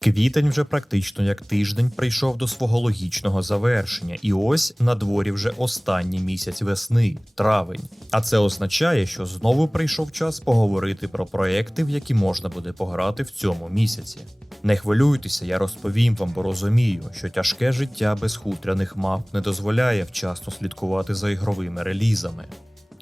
Квітень вже практично як тиждень прийшов до свого логічного завершення, і ось на дворі вже останній місяць весни, травень. А це означає, що знову прийшов час поговорити про проекти, в які можна буде пограти в цьому місяці. Не хвилюйтеся, я розповім вам, бо розумію, що тяжке життя без хутряних мап не дозволяє вчасно слідкувати за ігровими релізами.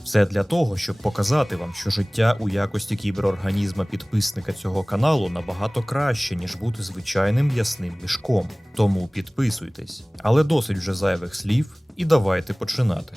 Все для того, щоб показати вам, що життя у якості кіберорганізма підписника цього каналу набагато краще, ніж бути звичайним м'ясним мішком. Тому підписуйтесь. Але досить вже зайвих слів, і давайте починати.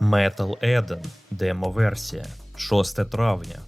Metal Eden демо-версія 6 травня.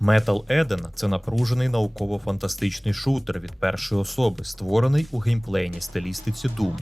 Metal Eden – це напружений науково-фантастичний шутер від першої особи, створений у геймплейній стилістиці Doom.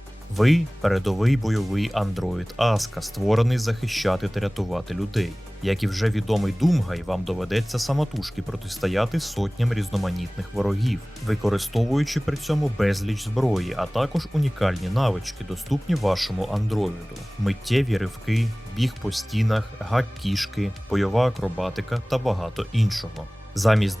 Ви передовий бойовий андроїд Аска, створений захищати та рятувати людей. Як і вже відомий Думгай, вам доведеться самотужки протистояти сотням різноманітних ворогів, використовуючи при цьому безліч зброї, а також унікальні навички, доступні вашому андроїду: миттєві ривки, біг по стінах, гак кішки, бойова акробатика та багато іншого. Замість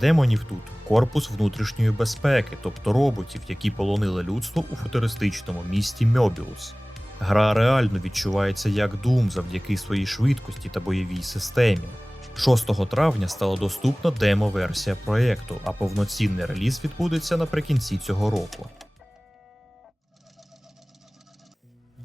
демонів тут корпус внутрішньої безпеки, тобто роботів, які полонили людство у футуристичному місті Мьобіус. Гра реально відчувається як Doom завдяки своїй швидкості та бойовій системі. 6 травня стала доступна демо-версія проєкту, а повноцінний реліз відбудеться наприкінці цього року.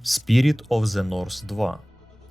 Spirit of the North 2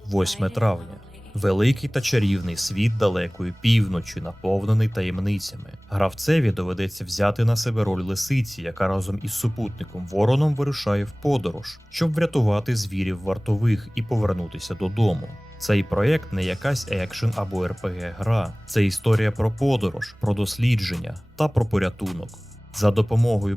8 травня. Великий та чарівний світ далекої півночі, наповнений таємницями. Гравцеві доведеться взяти на себе роль лисиці, яка разом із супутником вороном вирушає в подорож, щоб врятувати звірів вартових і повернутися додому. Цей проєкт не якась екшен або РПГ гра, це історія про подорож, про дослідження та про порятунок. За допомогою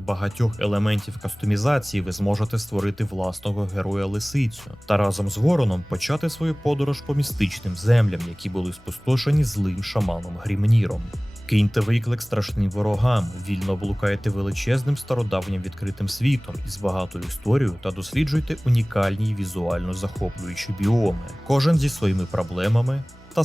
багатьох елементів кастомізації ви зможете створити власного героя лисицю та разом з вороном почати свою подорож по містичним землям, які були спустошені злим шаманом Грімніром. Киньте виклик страшним ворогам, вільно блукайте величезним стародавнім відкритим світом із багатою історією та досліджуйте унікальні й візуально захоплюючі біоми, кожен зі своїми проблемами та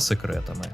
секретами.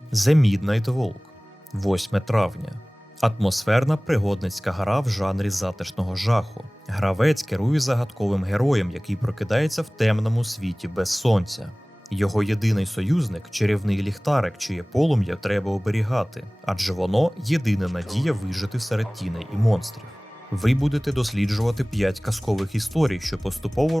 The Midnight Walk 8 травня. Атмосферна пригодницька гра в жанрі затишного жаху. Гравець керує загадковим героєм, який прокидається в темному світі без сонця. Його єдиний союзник чарівний ліхтарик, чиє полум'я треба оберігати, адже воно єдина надія вижити серед тіней і монстрів. Ви будете досліджувати п'ять казкових історій, що поступово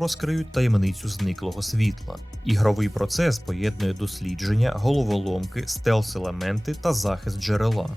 розкриють таємницю зниклого світла. Ігровий процес поєднує дослідження, головоломки, стелс-елементи та захист джерела.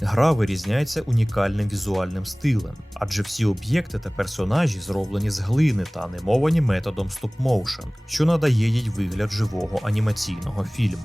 Гра вирізняється унікальним візуальним стилем, адже всі об'єкти та персонажі зроблені з глини та анімовані методом стоп-моушен, що надає їй вигляд живого анімаційного фільму.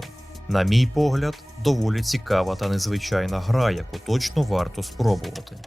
На мій погляд, доволі цікава та незвичайна гра, яку точно варто спробувати.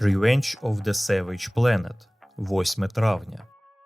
Revenge of the Savage Planet 8 травня.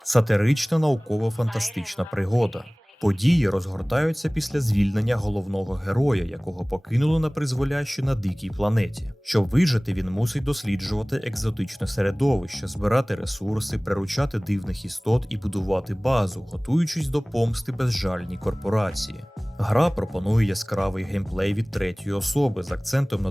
Сатирична науково-фантастична пригода. Події розгортаються після звільнення головного героя, якого покинули на призволяще на дикій планеті. Щоб вижити, він мусить досліджувати екзотичне середовище, збирати ресурси, приручати дивних істот і будувати базу, готуючись до помсти безжальній корпорації. Гра пропонує яскравий геймплей від третьої особи з акцентом на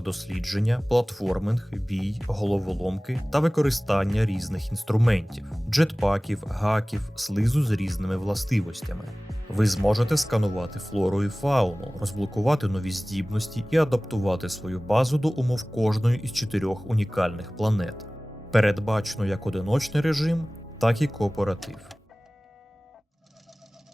дослідження, платформинг, бій, головоломки та використання різних інструментів, джетпаків, гаків, слизу з різними властивостями. Ви зможете сканувати флору і фауну, розблокувати нові здібності і адаптувати свою базу до умов кожної із чотирьох унікальних планет. Передбачено як одиночний режим, так і кооператив.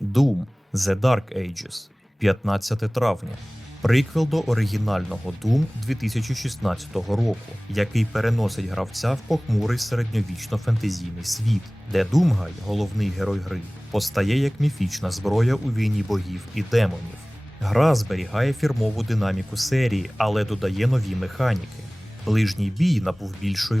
Doom The Dark Ages 15 травня. Приквел до оригінального Doom 2016 року, який переносить гравця в похмурий середньовічно-фентезійний світ, де Думгай, головний герой гри, постає як міфічна зброя у війні богів і демонів. Гра зберігає фірмову динаміку серії, але додає нові механіки. Ближній бій набув більшої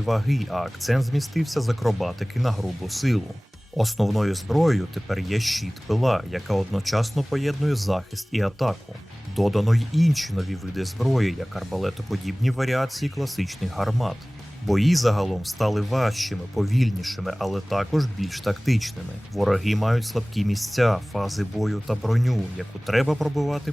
ваги, а акцент змістився з акробатики на грубу силу. Основною зброєю тепер є щит пила, яка одночасно поєднує захист і атаку. Додано й інші нові види зброї, як арбалетоподібні варіації класичних гармат. Бої загалом стали важчими, повільнішими, але також більш тактичними. Вороги мають слабкі місця, фази бою та броню, яку треба пробивати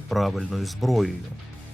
правильною зброєю.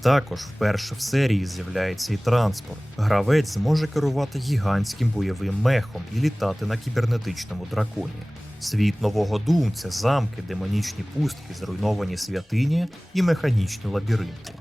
Також вперше в серії з'являється і транспорт. Гравець зможе керувати гігантським бойовим мехом і літати на кібернетичному драконі. Світ нового Doom – це замки, демонічні пустки, зруйновані святині і механічні лабіринти.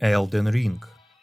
Elden Ring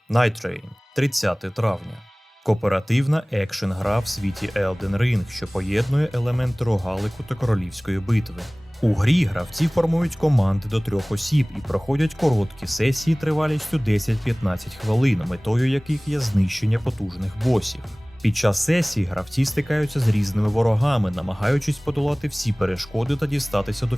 Night Train 30 травня. Кооперативна екшен гра в світі Elden Ring, що поєднує елементи рогалику та королівської битви. У грі гравці формують команди до трьох осіб і проходять короткі сесії тривалістю 10-15 хвилин, метою яких є знищення потужних босів. Під час сесії гравці стикаються з різними ворогами, намагаючись подолати всі перешкоди та дістатися до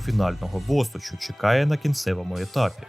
фінального босу, що чекає на кінцевому етапі.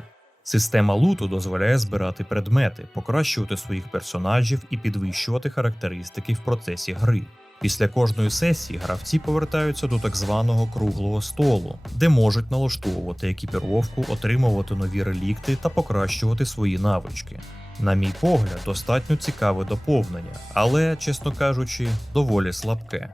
Система луту дозволяє збирати предмети, покращувати своїх персонажів і підвищувати характеристики в процесі гри. Після кожної сесії гравці повертаються до так званого круглого столу, де можуть налаштовувати екіпіровку, отримувати нові релікти та покращувати свої навички. На мій погляд, достатньо цікаве доповнення, але, чесно кажучи, доволі слабке.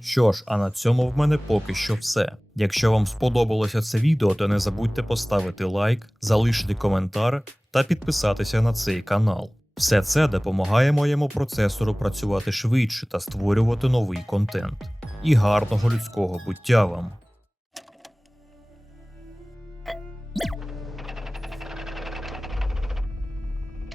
Що ж, а на цьому в мене поки що все. Якщо вам сподобалося це відео, то не забудьте поставити лайк, залишити коментар та підписатися на цей канал. Все це допомагає моєму процесору працювати швидше та створювати новий контент. І гарного людського буття вам!